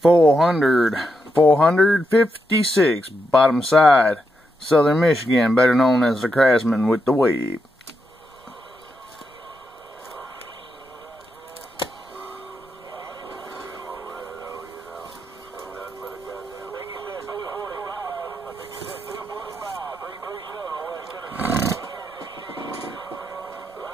400, 456, bottom side, Southern Michigan, better known as the Craftsman with the Wave.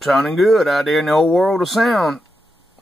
Sounding good out there in the old world of sound.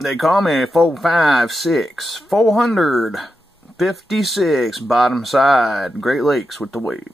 They call me 456, 456, bottom side, Great Lakes with the wave.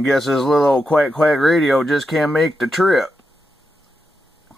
Guess this little old quack quack radio just can't make the trip.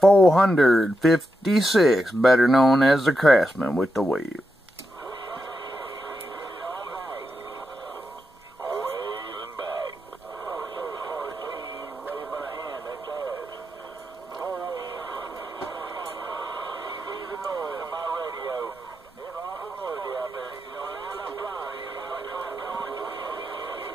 456, better known as the Craftsman with the wave.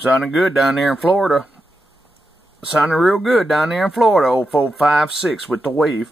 Sounding good down there in Florida. Sounding real good down there in Florida, old 456 with the wave.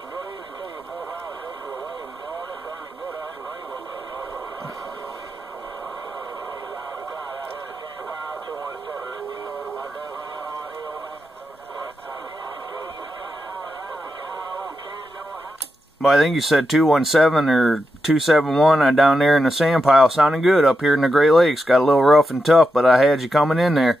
Well, I think you said 217 or 271 uh, down there in the sand pile. Sounding good up here in the Great Lakes. Got a little rough and tough, but I had you coming in there.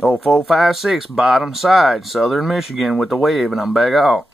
Oh, 456, bottom side, Southern Michigan with the wave, and I'm back out.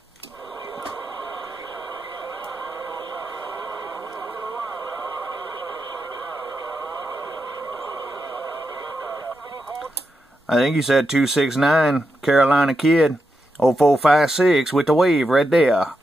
I think you said 269, Carolina Kid. 0456 with the wave right there.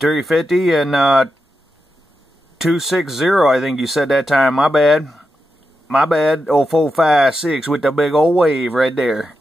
Three fifty and uh, two six zero. I think you said that time. My bad. My bad. Oh four five six with the big old wave right there.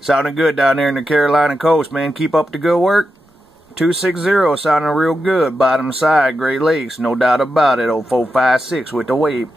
Sounding good down there in the Carolina coast, man. Keep up the good work. 260 sounding real good. Bottom side, Great Lakes, no doubt about it. 0456 with the wave.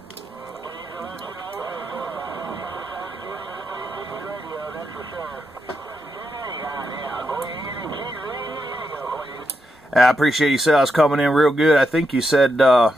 I appreciate you said I was coming in real good. I think you said uh,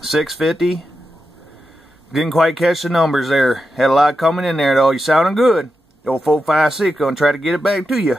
650. Didn't quite catch the numbers there. Had a lot coming in there though. You sounding good. Old 0456 gonna try to get it back to you.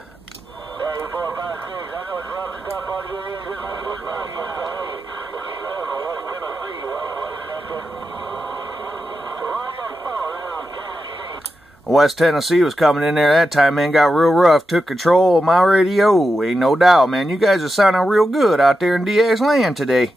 West Tennessee was coming in there that time, man. Got real rough. Took control of my radio. Ain't no doubt, man. You guys are sounding real good out there in DX land today.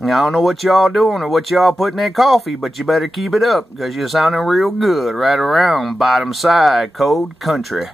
I don't know what y'all doing or what y'all putting in coffee, but you better keep it up because you're sounding real good right around bottom side cold Country.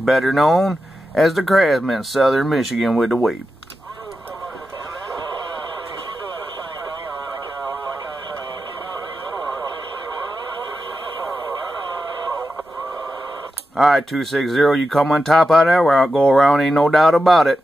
Better known as the Craftsman, Southern Michigan with the wave. Alright, 260, you come on top of that, go around, ain't no doubt about it.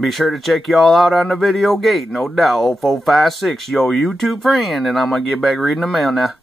Be sure to check y'all out on the video gate, no doubt. 0456, your YouTube friend, and I'm to get back reading the mail now.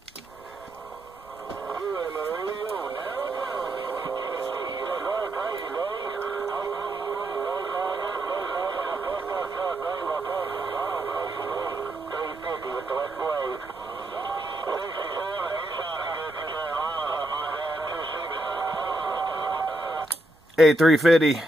A350.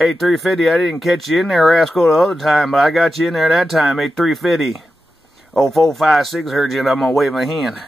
A350, I didn't catch you in there, Rascal, the other time, but I got you in there that time. A350. 0456 heard you, and I'm going to wave my hand.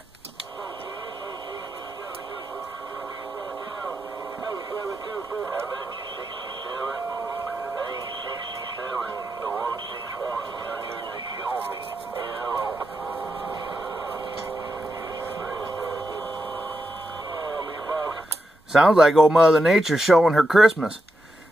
Sounds like old Mother Nature showing her Christmas.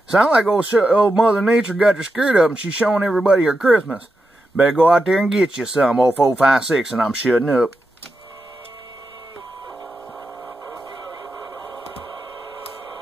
Sounds like old, old Mother Nature got your skirt up and she's showing everybody her Christmas. Better go out there and get you some, old 456, and I'm shutting up.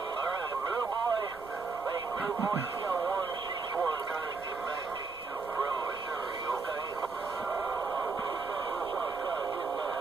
All right, blue boy. Blue boy.